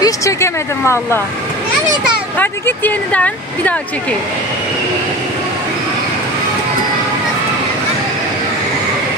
Hiç çekemedim valla. Nereden? Hadi git yeniden bir daha çekeyim.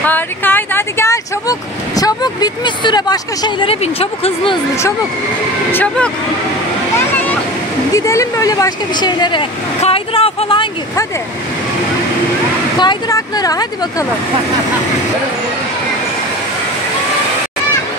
Harikaydı. Hadi gel çabuk. Çabuk bitmiş süre. Başka şeylere bin. Çabuk hızlı hızlı. Çabuk. Çabuk. Gidelim böyle başka bir şeylere. Kaydırağa falan git. Hadi. Kaydıraklara. Hadi bakalım.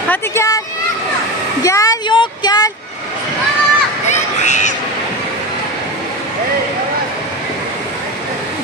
Hadi gel. Gel.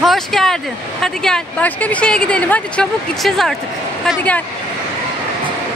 Hoş geldin. Hadi gel. Başka bir şeye gidelim. Hadi çabuk gideceğiz artık. Hadi gel.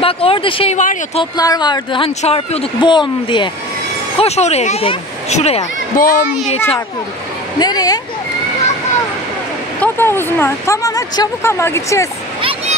Bak orada şey var ya toplar vardı. Hani çarpıyorduk bom diye. Koş oraya gidelim. Şuraya. Bom diye çarpıyorduk. Nereye? Top havuzu mu? Tamam hadi çabuk ama gideceğiz. Hadi.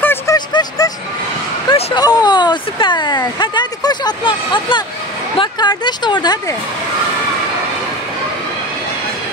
Koş koş koş koş. Koş. Oo süper. Hadi hadi koş atla atla. Bak kardeş de orada hadi.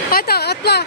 Hadi atla.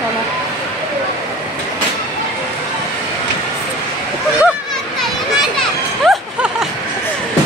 Tamam.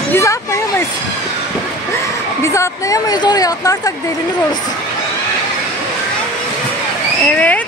Biz atlayamayız. Biz atlayamayız oraya atlarsak delinir orası. Evet.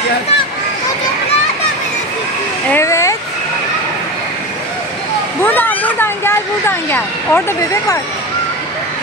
Çocuklar da beni tutuyor. Evet. Buradan buradan gel buradan gel. Orada bebek var.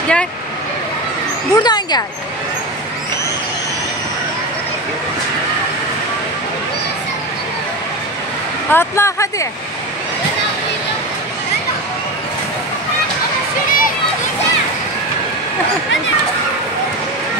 Gel. Buradan gel. Atla hadi.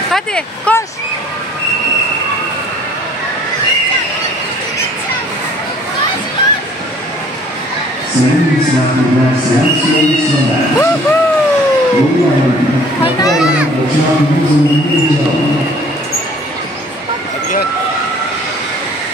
Hadi koş. Sayın misafirler, selam söylesinler. Ayrılın. Bakalım uçağımız önünde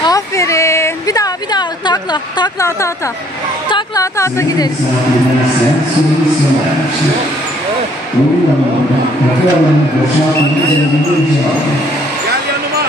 Aferin. Bir daha bir daha takla. Takla ata ata. Takla ata ata gidelim. Gel yanıma.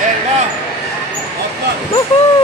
Eyvah. Atla. Uhu.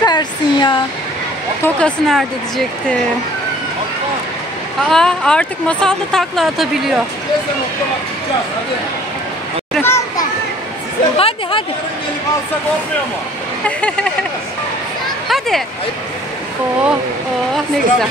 Süpersin ya. Tokası nerede diyecektim. Atla. Aa artık masal da takla atabiliyor. Hadi. Hadi alsak olmuyor mu? Hadi. Oh oh ne güzel.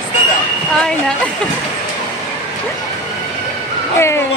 Aynen. Ee.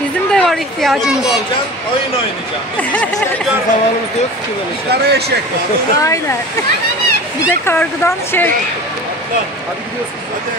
Bizim de var ihtiyacımız. Oyun olacaksın, oyun oynayacağım. Biz hiçbir şey görmedik. Zamanımız yok ki böyle Bir tane eşek var. Aynen. Bir de kargıdan şey. Lan. Hadi gidiyorsunuz. Hadi.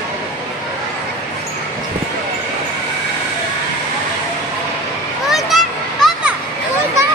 Burada baba. Burada.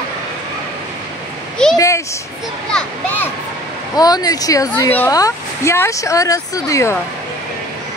İlk 5. zıpla. Ben. 13 yazıyor. Yaş arası diyor.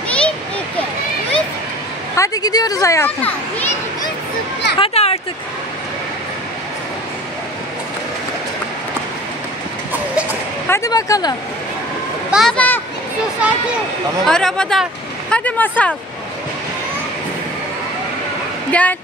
Bir, iki, üç. Hadi gidiyoruz hayatım. Baba, Bir, zıpla. Hadi bakalım. Baba. Sus hadi. Arabada. Hadi masal. Gel.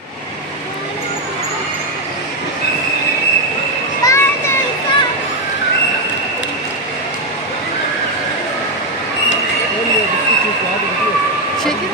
Çekil.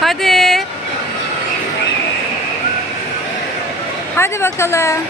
Hadi. Hadi bakalım.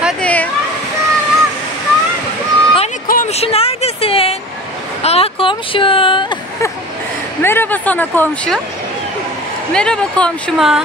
Hadi. Hani komşu neredesin? Aa komşu. merhaba sana komşu. Merhaba komşuma.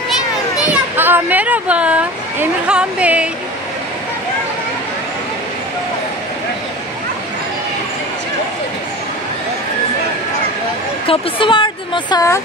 Aa merhaba. Emirhan Bey. Kapısı vardı masa.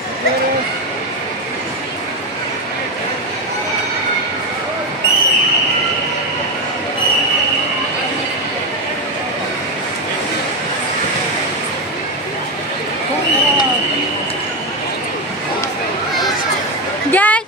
Gel.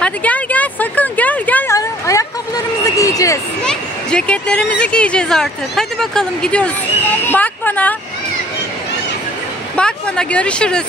Hadi gel gel sakın gel gel Ay- ayakkabılarımızı giyeceğiz. Ceketlerimizi giyeceğiz artık. Hadi bakalım gidiyoruz. Bak bana. bana görüşürüz.